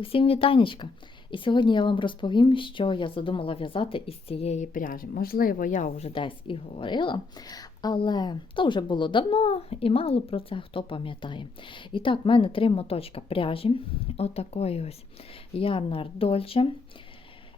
Усім вітанечка! І сьогодні я вам розповім, що я задумала в'язати із цієї пряжі. Можливо, я вже десь і говорила, але то вже було давно і мало про це хто пам'ятає. І так, в мене три моточка пряжі. Отакої ось Ярнар Дольче.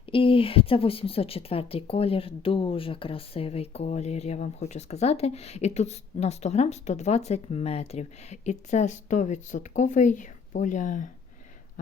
І це 804 колір, дуже красивий колір, я вам хочу сказати. І тут на 100 грам 120 метрів. І це 100% поля.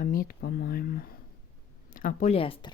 Амід, по-моєму. А, поліестер.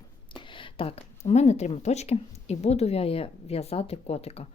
Так, у мене три моточки, і буду я в'язати котика.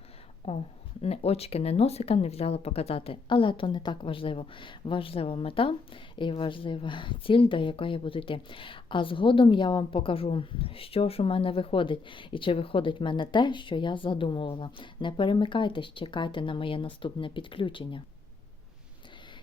О, не, очки, не носика не взяла показати, але то не так важливо. Важлива мета і важлива ціль, до якої я буду йти. А згодом я вам покажу, що ж у мене виходить, і чи виходить в мене те, що я задумувала. Не перемикайтесь, чекайте на моє наступне підключення.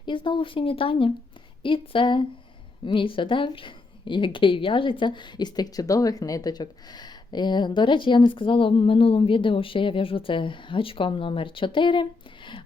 І знову всім вітання. І це мій шедевр, який в'яжеться із тих чудових ниточок. Е, До речі, я не сказала в минулому відео, що я в'яжу це гачком номер 4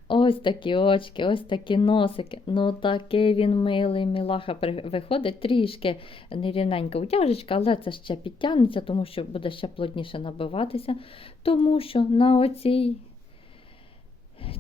Ось такі очки, ось такі носики. Ну такий він милий, мілаха виходить трішки нерівненька утяжечка, але це ще підтягнеться, тому що буде ще плотніше набиватися. Тому що на оцій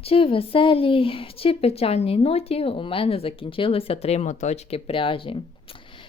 чи веселій, чи печальній ноті у мене закінчилося три моточки пряжі.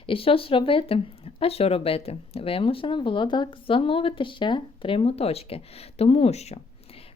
І що ж робити? А що робити? Вимушена була так замовити ще три моточки. Тому що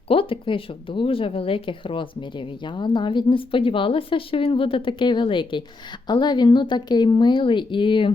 котик вийшов дуже великих розмірів. Я навіть не сподівалася, що він буде такий великий. Але він ну такий милий і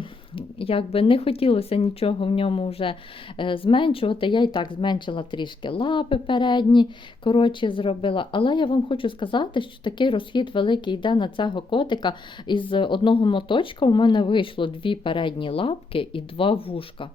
якби не хотілося нічого в ньому вже е, зменшувати. Я і так зменшила трішки лапи передні, коротше зробила. Але я вам хочу сказати, що такий розхід великий йде на цього котика. Із одного моточка у мене вийшло дві передні лапки і два вушка.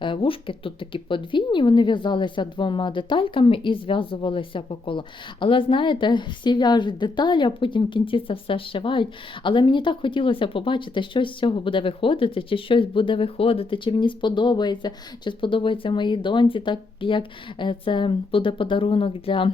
Е, вушки тут такі подвійні, вони в'язалися двома детальками і зв'язувалися по колу. Але знаєте, всі в'яжуть деталі, а потім в кінці це все зшивають. Але мені так хотілося побачити, що з цього буде виходити, чи щось буде виходити, чи мені сподобається, чи сподобається моїй доньці, так як е, це буде подарунок для.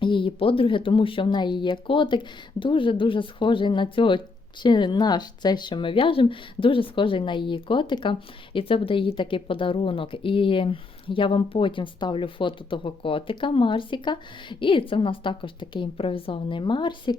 Її подруги, тому що в неї є котик, дуже-дуже схожий на цього чи наш це, що ми в'яжемо, дуже схожий на її котика. І це буде її такий подарунок. І я вам потім ставлю фото того котика, Марсіка. І це в нас також такий імпровізований Марсік.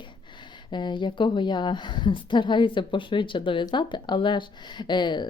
Е, якого я стараюся пошвидше дов'язати, але ж е,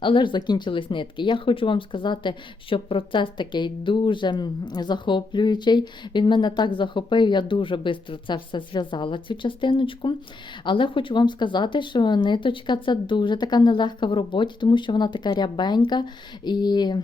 але ж закінчились нитки. Я хочу вам сказати, що процес такий дуже захоплюючий. Він мене так захопив, я дуже швидко це все зв'язала, цю частиночку. Але хочу вам сказати, що ниточка це дуже така нелегка в роботі, тому що вона така рябенька. і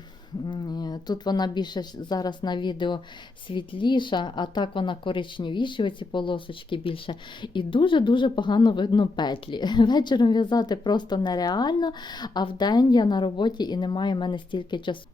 Тут вона більше зараз на відео світліша, а так вона коричневіші, оці полосочки більше. І дуже-дуже погано видно петлі. Вечором в'язати просто нереально, а вдень я на роботі і немає в мене стільки часу.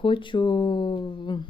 Хочу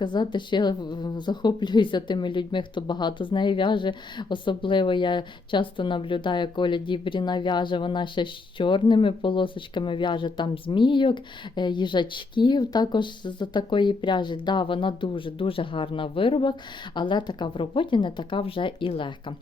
сказати, що я захоплююся тими людьми, хто багато з нею в'яже. Особливо я часто наблюдаю, Коля Дібріна в'яже, вона ще з чорними полосочками в'яже там змійок, е, їжачків також з такої пряжі. Да, Вона дуже-дуже гарна в виробах, але така в роботі не така вже і легка.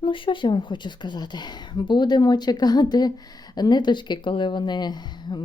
Ну, що ж я вам хочу сказати? Будемо чекати ниточки, коли вони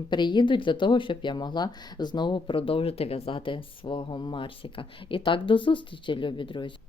приїдуть, для того, щоб я могла знову продовжити в'язати свого Марсіка. І так, до зустрічі, любі друзі!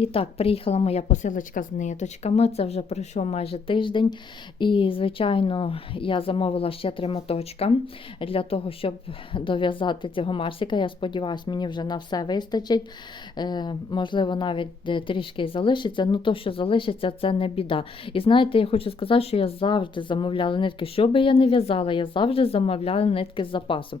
І так, приїхала моя посилочка з ниточками. Це вже пройшов майже тиждень. І, звичайно, я замовила ще три моточка для того, щоб дов'язати цього Марсіка. Я сподіваюся, мені вже на все вистачить. Е, можливо, навіть трішки і залишиться. Ну, то, що залишиться, це не біда. І знаєте, я хочу сказати, що я завжди замовляла нитки. Що би я не в'язала, я завжди замовляла нитки з запасом.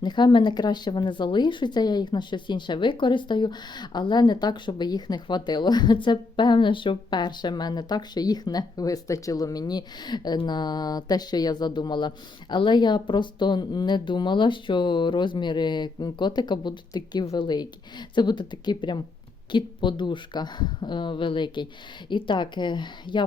Нехай в мене краще вони залишаться, я їх на щось інше використаю, але не так, щоб їх не хватило вистачило. Це певно, що вперше в мене так, що їх не вистачило мені е, на те, що я задумала. Але я просто не думала, що розміри котика будуть такі великі. Це буде такий прям кіт-подушка е, великий. І так, е, я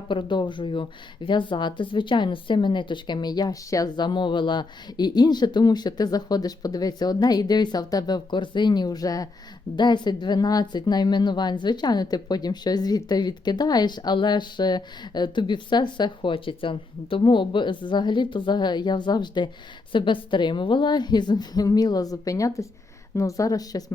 продовжую в'язати. Звичайно, з цими ниточками я ще замовила і інше, тому що ти заходиш, подивитися одне і дивишся, в тебе в корзині вже 10-12 найменувань. Звичайно, ти потім щось звідти відкидаєш, але ж е, тобі все-все хочеться. Тому взагалі-то я завжди себе стримувала і зум- вміла зупинятись. Ну, зараз щось в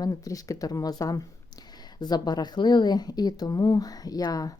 мене трішки тормоза забарахлили, і тому я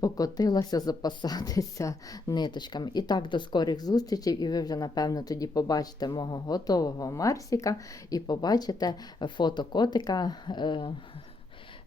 покотилася запасатися ниточками. І так, до скорих зустрічей, і ви вже, напевно, тоді побачите мого готового Марсіка і побачите фото котика, е,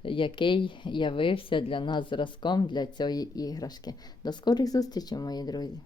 який явився для нас зразком для цієї іграшки. До скорих зустрічей, мої друзі!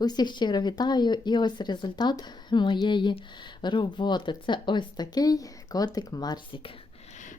Усіх щиро вітаю, і ось результат моєї роботи. Це ось такий котик Марсік.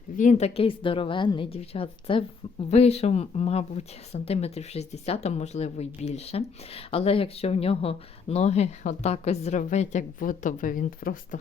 Він такий здоровенний, дівчат. Це вийшов, мабуть, сантиметрів 60, можливо, і більше. Але якщо в нього ноги отак ось зробити, як будто би він просто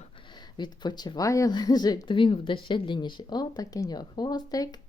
відпочиває, лежить, то він буде ще длинніший. О, такий нього хвостик.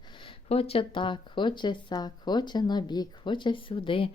Хоче так, хоче сяк, хоче на бік, хоче сюди.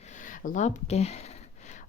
Лапки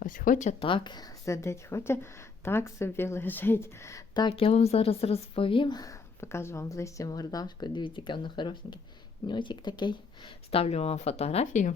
Ось хоче так сидить, хоче так собі лежить. Так, я вам зараз розповім, покажу вам ближче мордашку. Дивіться, яке воно хорошеньке. Нюсик такий. Ставлю вам фотографію,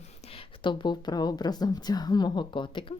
хто був прообразом цього мого котика.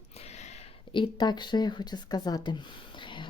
І так, що я хочу сказати.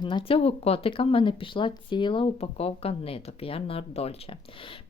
На цього котика в мене пішла ціла упаковка ниток Ярнар Дольче.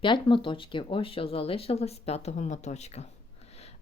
П'ять моточків. Ось що залишилось з п'ятого моточка.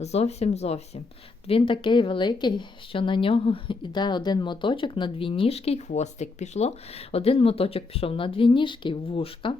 Зовсім зовсім. Він такий великий, що на нього йде один моточок на дві ніжки і хвостик пішло. Один моточок пішов на дві ніжки вушка.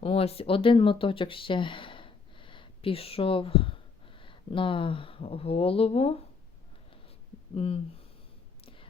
Ось один моточок ще пішов на голову.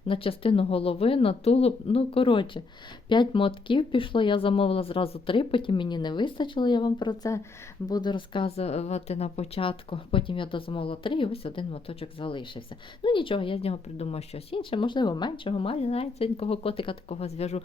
На частину голови, на тулуб. Ну, коротше, 5 мотків пішло. Я замовила зразу 3, потім мені не вистачило, я вам про це буду розказувати на початку. Потім я дозамовила 3 і ось один моточок залишився. Ну нічого, я з нього придумаю щось інше, можливо, меншого, маленького котика такого зв'яжу.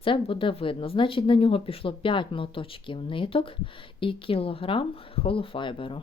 Це буде видно. Значить, на нього пішло 5 моточків ниток і кілограм холофайберу.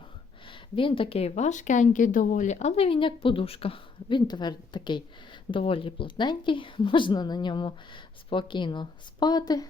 Він такий важкенький доволі, але він як подушка. Він тепер такий доволі плотненький, можна на ньому спокійно спати.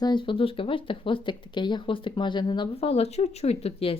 Замість подушки, бачите, хвостик такий. Я хвостик майже не набивала, чуть-чуть тут є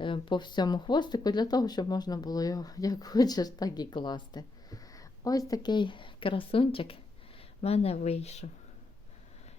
е, по всьому хвостику, для того, щоб можна було його як хочеш, так і класти. Ось такий красунчик в мене вийшов.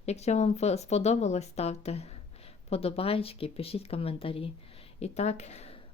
Якщо вам сподобалось, ставте подобаєчки, пишіть коментарі. І так,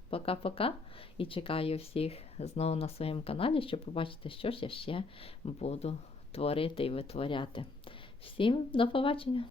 пока-пока. І чекаю всіх знову на своєму каналі, щоб побачити, що ж я ще буду творити і витворяти. Всім до побачення!